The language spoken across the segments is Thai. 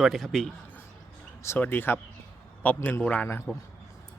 สวัสดีครับพี่ สวัสดีครับป๊อปเงินโบราณนะครับผม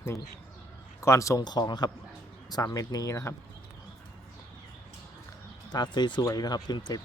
นี่ก่อนส่งของครับสามเม็ดนี้นะครับ ตาสวยๆนะครับเต็ม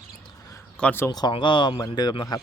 ๆก่อนส่งของก็เหมือนเดิมนะครับ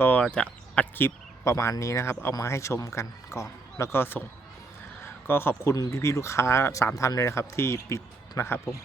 ก็จะอัดคลิปประมาณนี้นะครับ เอามาให้ชมกันก่อนแล้วก็ส่ง ก็ขอบคุณพี่ๆลูกค้าสามท่านเลยนะครับ ที่ปิดนะครับ ผม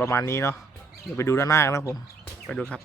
ประมาณนี้เนาะเดี๋ยวไปดูด้านหน้ากันนะครับผม ไปดูครับ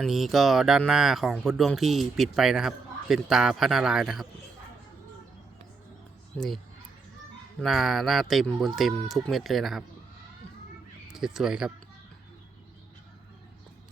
อันนี้ก็ด้านหน้าของพุทธดวงที่ปิดไปนะครับ เป็นตาพระนารายณ์นะครับ นี่หน้าหน้าเต็มบนเต็มทุกเม็ดเลยนะครับสวยๆครับ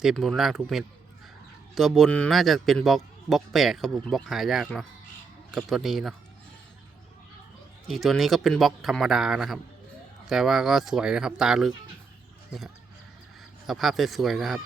เต็มบนล่างทุกเม็ด ตัวบนน่าจะเป็นบล็อกบล็อกแปดครับผมบล็อกหายากเนาะกับตัวนี้เนาะอีกตัวนี้ก็เป็นบล็อกธรรมดานะครับ แต่ว่าก็สวยนะครับตาลึกนี่ครับสภาพสวยๆนะครับ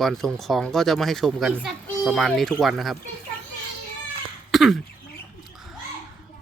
ก่อนส่งของก็จะมาให้ชมกันประมาณนี้ทุกวันนะครับ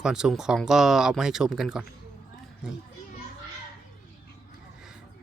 ก่อนส่งของก็เอามาให้ชมกันก่อนนี่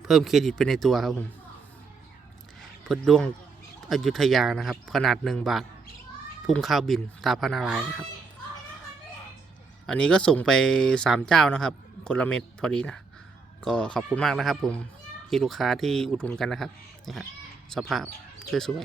เพิ่มเครดิตไปในตัวครับผมพดด้วงอยุธยานะครับ ขนาดหนึ่งบาท พุ่งข้าวบินตาพระนารายณ์นะครับ อันนี้ก็ส่งไปสามเจ้านะครับ คนละเม็ดพอดีนะ ก็ขอบคุณมากนะครับผมที่ลูกค้าที่อุดหนุนกันนะครับนี่ฮะ สภาพสวย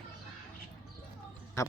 ๆครับ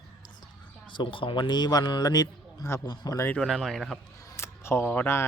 ส่งของวันนี้วันละนิดนะครับผมวันละนิดวันละหน่อยนะครับ พอได้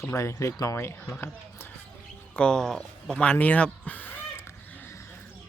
กำไรเล็กน้อยนะครับ ก็ประมาณนี้นะครับ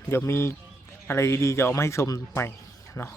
เดี๋ยวมีอะไรดีๆจะเอามาให้ชมใหม่เนาะ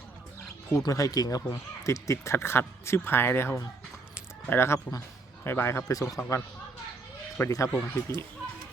พูดไม่ค่อยเก่งครับผม ติดติดขัดขัดชิบหายเลยครับผม ไปแล้วครับผมบายบายครับไปส่งของกันสวัสดีครับผมพี่ๆ